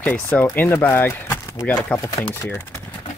Okay, so in the bag, we got a couple things here.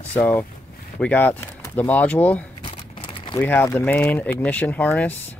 So we got the module, we have the main ignition harness,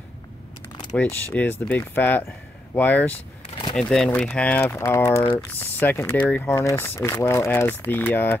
which is the big fat wires. And then we have our secondary harness as well as the uh,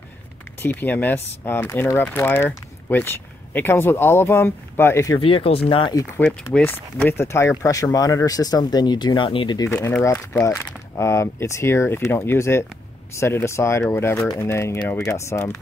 TPMS um, interrupt wire, which it comes with all of them, but if your vehicle's not equipped with, with the tire pressure monitor system, then you do not need to do the interrupt, but um, it's here if you don't use it, set it aside or whatever, and then, you know, we got some,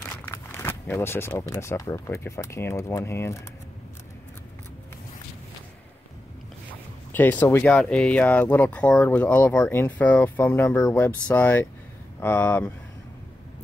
let's just open this up real quick if I can with one hand. Okay, so we got a uh, little card with all of our info, phone number, website, um,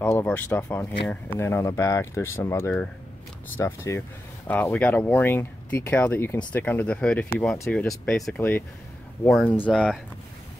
all of our stuff on here. And then on the back, there's some other stuff too. Uh, we got a warning decal that you can stick under the hood if you want to. It just basically warns uh,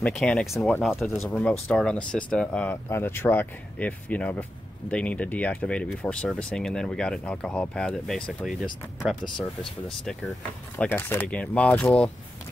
mechanics and whatnot that there's a remote start on the system uh, on the truck if you know if they need to deactivate it before servicing. And then we got an alcohol pad that basically just prep the surface for the sticker. Like I said again, module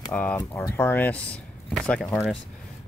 um, our harness, second harness,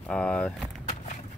uh,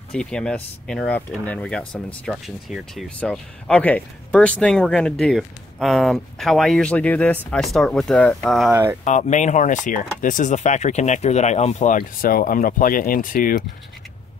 TPMS interrupt, and then we got some instructions here too. So, okay, first thing we're gonna do, um, how I usually do this, I start with the uh, uh, main harness here. This is the factory connector that I unplugged. So I'm gonna plug it into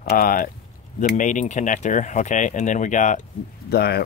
uh, the mating connector, okay? And then we got the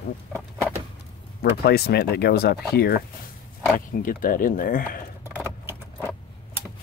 replacement that goes up here. I can get that in there.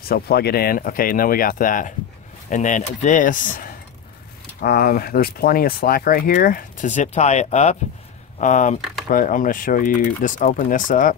So plug it in. Okay, and then we got that. And then this, um, there's plenty of slack right here to zip tie it up. Um, but I'm gonna show you, just open this up,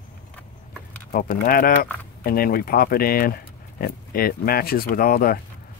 open that up, and then we pop it in. It, it matches with all the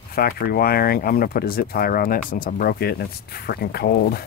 factory wiring. I'm gonna put a zip tie around that since I broke it and it's freaking cold.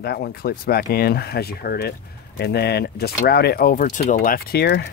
That one clips back in as you heard it. And then just route it over to the left here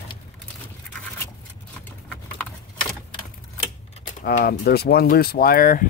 Um, there's one loose wire,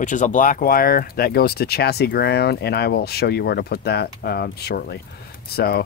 which is a black wire that goes to chassis ground, and I will show you where to put that um, shortly. So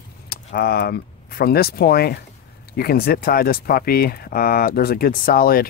um, from this point, you can zip tie this puppy. Uh, there's a good solid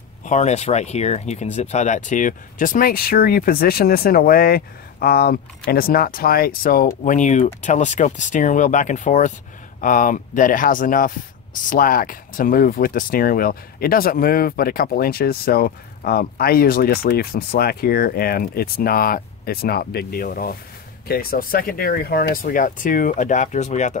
harness right here. You can zip tie that too. Just make sure you position this in a way um, and it's not tight. So when you telescope the steering wheel back and forth, um, that it has enough slack to move with the steering wheel. It doesn't move but a couple inches so um, I usually just leave some slack here and it's not it's not big deal at all. Okay so secondary harness we got two adapters. We got the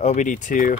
OBD2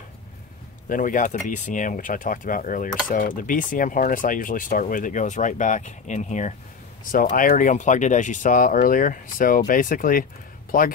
then we got the BCM which I talked about earlier. So the BCM harness I usually start with. It goes right back in here. So I already unplugged it as you saw earlier. So basically plug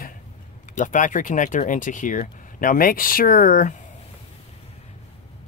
the factory connector into here. Now make sure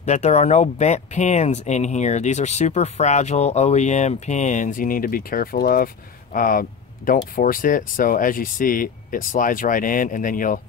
that there are no bent pins in here. These are super fragile OEM pins you need to be careful of. Uh, don't force it. So as you see, it slides right in and then you'll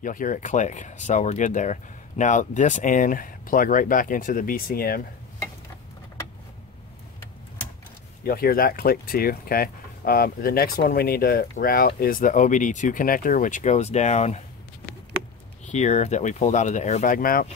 you'll hear it click. So we're good there. Now this end, plug right back into the BCM. You'll hear that click too, okay? Um, the next one we need to route is the OBD2 connector, which goes down here that we pulled out of the airbag mount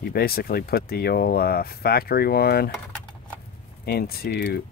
you basically put the old uh, factory one into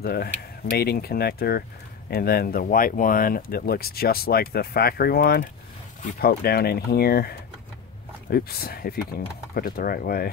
the mating connector and then the white one that looks just like the factory one. You poke down in here. Oops if you can put it the right way.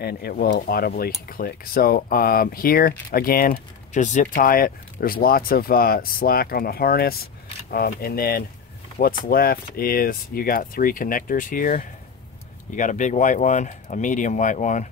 And it will audibly click. So um, here again just zip tie it. There's lots of uh, slack on the harness. Um, and then what's left is you got three connectors here you got a big white one, a medium white one,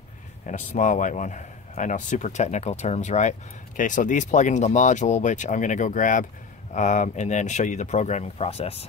and a small white one. I know, super technical terms, right? Okay, so these plug into the module, which I'm gonna go grab um, and then show you the programming process.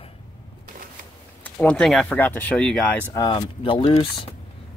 One thing I forgot to show you guys, um, the loose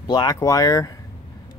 black wire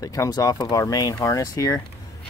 that comes off of our main harness here.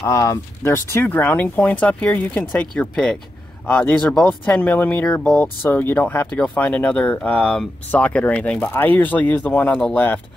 Um, there's two grounding points up here. You can take your pick. Uh, these are both 10 millimeter bolts, so you don't have to go find another um, socket or anything, but I usually use the one on the left.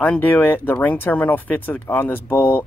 Undo it, the ring terminal fits on this bolt.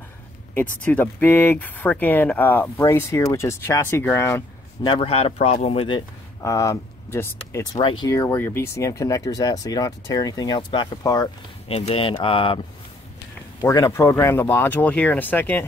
It's to the big freaking uh, brace here, which is chassis ground. Never had a problem with it. Um, just, it's right here where your BCM connector's at, so you don't have to tear anything else back apart. And then um, we're gonna program the module here in a second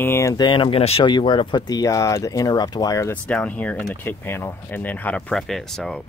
and then I'm to show you where to put the uh, the interrupt wire that's down here in the kick panel and then how to prep it so.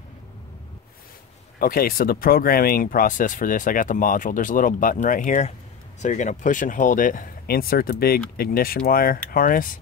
Okay so the programming process for this I got the module. There's a little button right here. So you're to push and hold it. Insert the big ignition wire harness.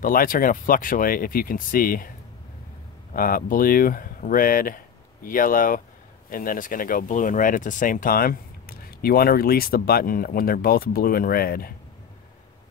The lights are to fluctuate if you can see. Uh, blue red yellow and then it's to go blue and red at the same time. You want to release the button when they're both blue and red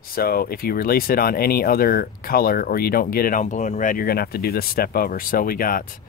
so if you release it on any other color or you don't get it on blue and red, you're gonna have to do this step over. So we got,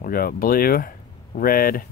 we'll go blue, red,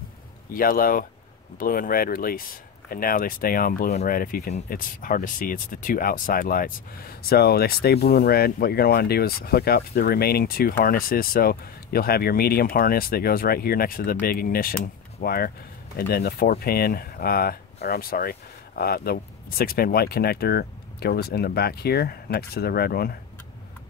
yellow, blue and red release. And now they stay on blue and red if you can, it's hard to see, it's the two outside lights. So they stay blue and red. What you're gonna wanna do is hook up the remaining two harnesses. So you'll have your medium harness that goes right here next to the big ignition wire. And then the four pin, uh, or I'm sorry, uh, the six pin white connector goes in the back here next to the red one.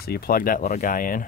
So you plug that little guy in.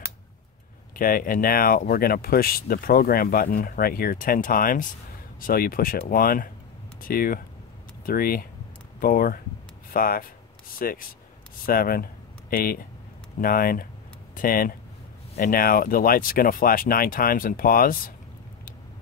Okay, and now we're gonna push the program button right here 10 times. So you push it one, two, three, four, five, six, seven, eight, nine, ten. And now the light's gonna flash nine times and pause.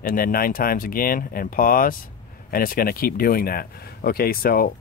And then nine times again and pause. And it's gonna keep doing that. Okay, so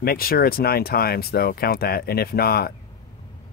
Make sure it's nine times though, count that. And if not,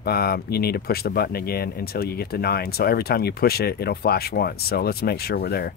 um, you need to push the button again until you get to nine. So every time you push it, it'll flash once. So let's make sure we're there.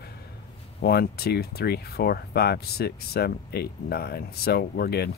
One, two, three, four, five, six, seven, eight, nine. So we're good.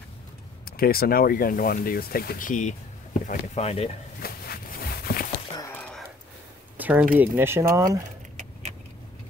Okay, so now what you're going to want to do is take the key, if I can find it. Turn the ignition on.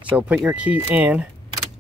So put your key in,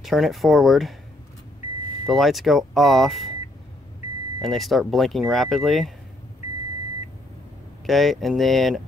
turn it forward. The lights go off and they start blinking rapidly. Okay, and then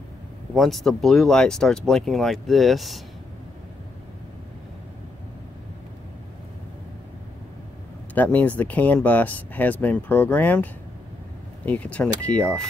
once the blue light starts blinking like this, that means the CAN bus has been programmed. You can turn the key off.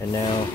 And now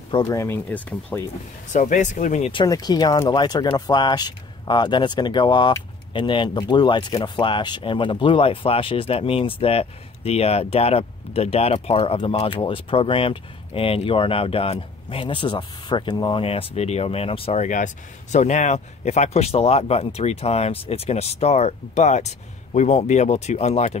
programming is complete. So basically when you turn the key on, the lights are gonna flash, uh, then it's gonna go off, and then the blue light's gonna flash. And when the blue light flashes, that means that the uh, data the data part of the module is programmed and you are now done. Man this is a freaking long ass video man. I'm sorry guys. So now if I push the lock button three times it's gonna start but we won't be able to unlock the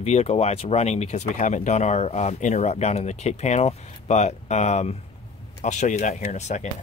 vehicle while it's running because we haven't done our um, interrupt down in the kick panel but um, I'll show you that here in a second.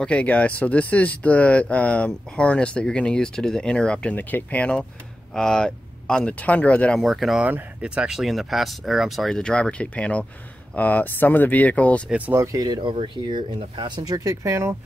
Okay guys so this is the um, harness that you're going to use to do the interrupt in the kick panel. Uh, on the Tundra that I'm working on, it's actually in the pass, or I'm sorry, the driver kick panel. Uh, some of the vehicles, it's located over here in the passenger kick panel.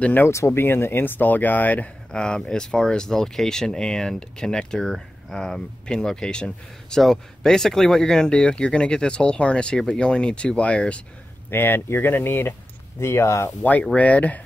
The notes will be in the install guide um, as far as the location and connector um, pin location. So basically what you're going to do, you're going to get this whole harness here, but you only need two wires. And you're going to need the uh, white red,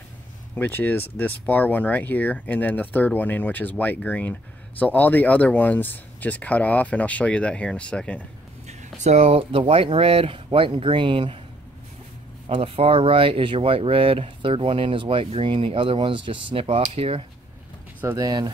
which is this far one right here, and then the third one in, which is white green. So all the other ones just cut off and I'll show you that here in a second. So the white and red, white and green, on the far right is your white red, third one in is white green, the other ones just snip off here. So then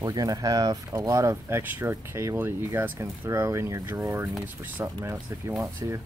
we're gonna have a lot of extra cable that you guys can throw in your drawer and use for something else if you want to.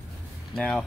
Now,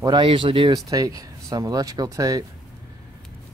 what I usually do is take some electrical tape,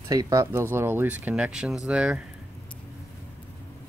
tape up those little loose connections there,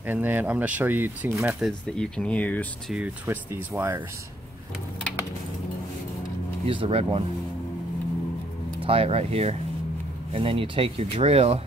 and then I'm going to show you two methods that you can use to twist these wires. Use the red one. Tie it right here. And then you take your drill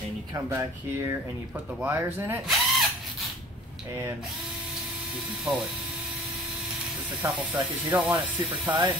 and you come back here and you put the wires in it and you can pull it. Just a couple seconds. You don't want it super tight.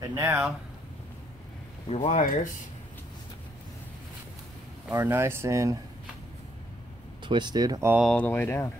And now your wires are nice and twisted all the way down.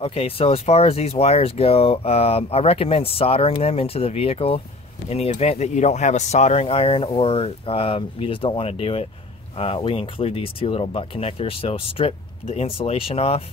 Okay, so as far as these wires go, um, I recommend soldering them into the vehicle. In the event that you don't have a soldering iron or um, you just don't want to do it, uh, we include these two little butt connectors. So strip the insulation off,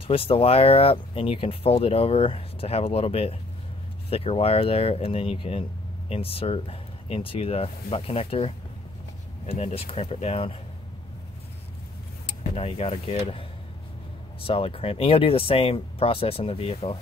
twist the wire up, and you can fold it over to have a little bit thicker wire there, and then you can insert into the butt connector and then just crimp it down and now you got a good solid crimp. And you'll do the same process in the vehicle.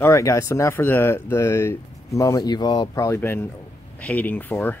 All right, guys, so now for the, the moment you've all probably been hating for.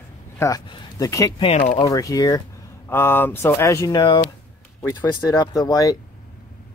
the kick panel over here. Um, so as you know, we twisted up the white,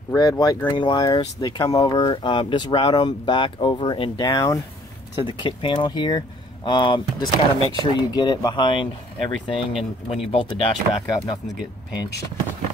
red, white, green wires. They come over, um, just route them back over and down to the kick panel here. Um, just kind of make sure you get it behind everything and when you bolt the dash back up, nothing's get pinched.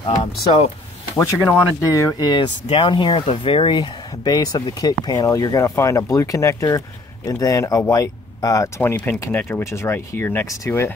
Um, so what you're going to want to do is down here at the very base of the kick panel, you're going to find a blue connector and then a white uh, 20 pin connector, which is right here next to it.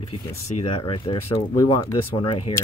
If you can see that right there. So we want this one right here.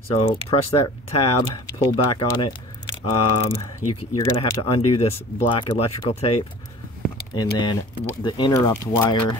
So press that tab, pull back on it. Um, you, you're going to have to undo this black electrical tape and then the interrupt wire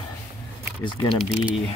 is to be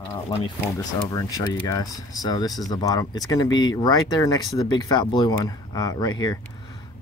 uh, let me fold this over and show you guys. So this is the bottom. It's to be right there next to the big fat blue one uh, right here.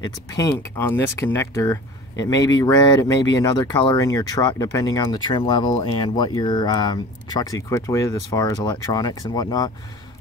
It's pink on this connector. It may be red it may be another color in your truck depending on the trim level and what your um, truck's equipped with as far as electronics and whatnot.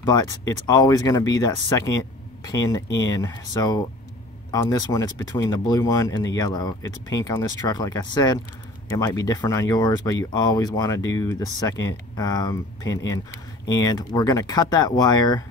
But it's always going to be that second pin in. So on this one it's between the blue one and the yellow. It's pink on this truck like I said. It might be different on yours but you always want to do the second um, pin in. And we're gonna cut that wire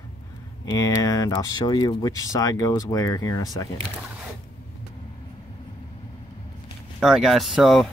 and I'll show you which side goes where here in a second. Alright guys so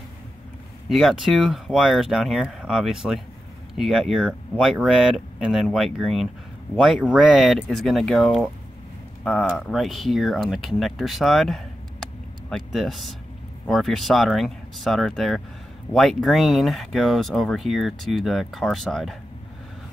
you got two wires down here obviously. You got your white red and then white green. White red is gonna go uh, right here on the connector side like this. Or if you're soldering solder it there. White green goes over here to the car side.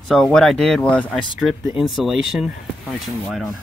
So what I did was I stripped the insulation let me turn the light on.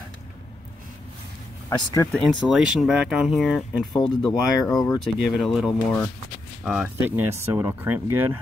I stripped the insulation back on here and folded the wire over to give it a little more uh, thickness so it'll crimp good.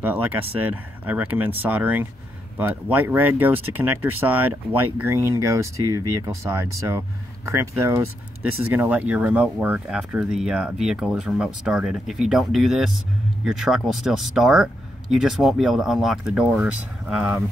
But like I said I recommend soldering but white red goes to connector side, white green goes to vehicle side. So crimp those. This is gonna let your remote work after the uh, vehicle is remote started. If you don't do this, your truck will still start. You just won't be able to unlock the doors um,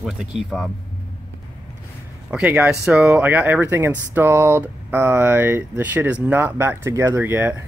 with the key fob. Okay guys, so I got everything installed. Uh, the shit is not back together yet.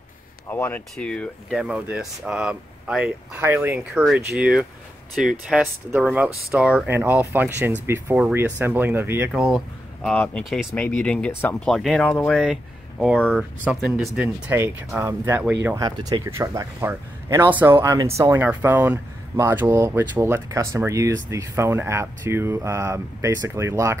I wanted to demo this. Um, I highly encourage you to test the remote start and all functions before reassembling the vehicle uh, in case maybe you didn't get something plugged in all the way or something just didn't take. Um, that way you don't have to take your truck back apart. And also I'm installing our phone module which will let the customer use the phone app to um, basically lock,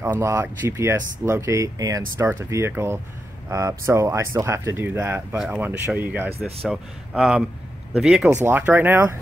unlock, GPS locate, and start the vehicle. Uh, so I still have to do that, but I wanted to show you guys this. So um, the vehicle's locked right now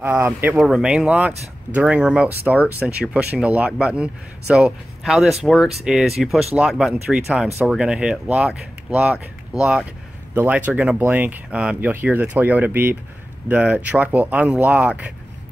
um, it will remain locked during remote start since you're pushing the lock button. So how this works is you push lock button three times. So we're gonna hit lock, lock, lock. The lights are gonna blink. Um, you'll hear the Toyota beep. The truck will unlock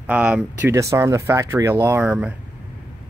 um, to disarm the factory alarm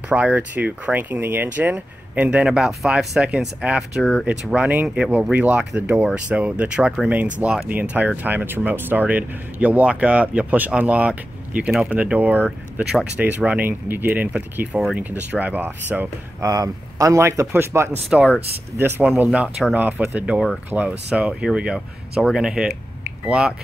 prior to cranking the engine. And then about five seconds after it's running, it will relock the door. So the truck remains locked the entire time it's remote started. You'll walk up, you'll push unlock, you can open the door, the truck stays running, you get in, put the key forward, and you can just drive off. So um, unlike the push button starts, this one will not turn off with the door closed. So here we go. So we're gonna hit lock,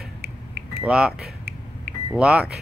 lock, lock.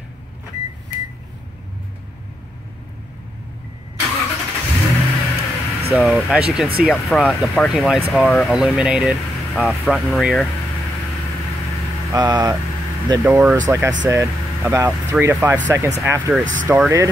So as you can see up front, the parking lights are illuminated, uh, front and rear. Uh, the doors, like I said, about three to five seconds after it started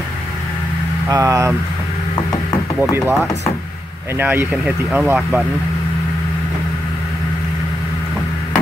um, will be locked. And now you can hit the unlock button.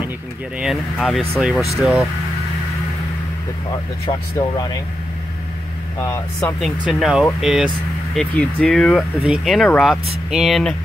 And you can get in. Obviously, we're still, the, car, the truck's still running. Uh, something to note is if you do the interrupt in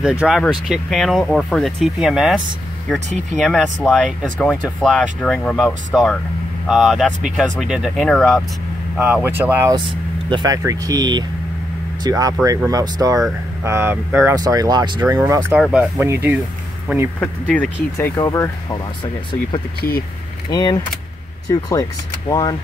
the driver's kick panel or for the TPMS, your TPMS light is going to flash during remote start. Uh, that's because we did the interrupt, uh, which allows the factory key to operate remote start, um, or I'm sorry, locks during remote start. But when you do, when you put do the key takeover, hold on a second. So you put the key in, two clicks, one,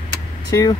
two,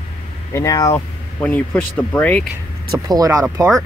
and now when you push the brake, to pull it out of park.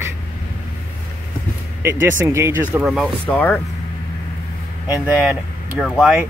It disengages the remote start and then your light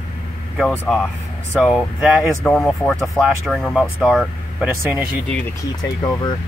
goes off. So that is normal for it to flash during remote start, but as soon as you do the key takeover,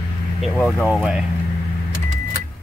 it will go away.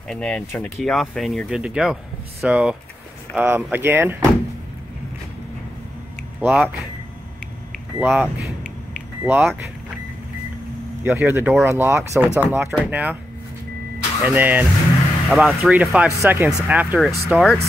And then turn the key off and you're good to go. So um, again, lock, lock, lock. You'll hear the door unlock, so it's unlocked right now. And then about three to five seconds after it starts,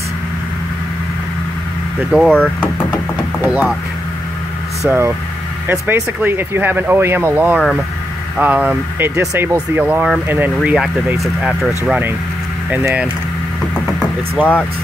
the door will lock. So it's basically if you have an OEM alarm, um, it disables the alarm and then reactivates it after it's running. And then it's locked.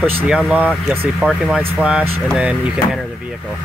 Push the unlock, you'll see parking lights flash, and then you can enter the vehicle.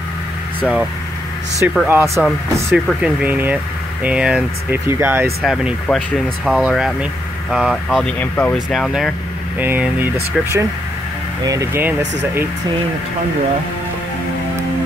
So super awesome, super convenient. And if you guys have any questions, holler at me. Uh, all the info is down there in the description. And again, this is an 18 Tundra.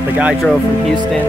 The guy drove from Houston.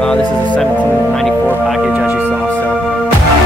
Uh, this is a 1794 package, as you saw. So. We'll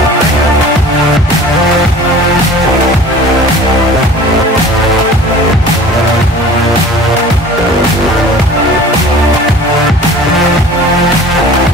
be right back.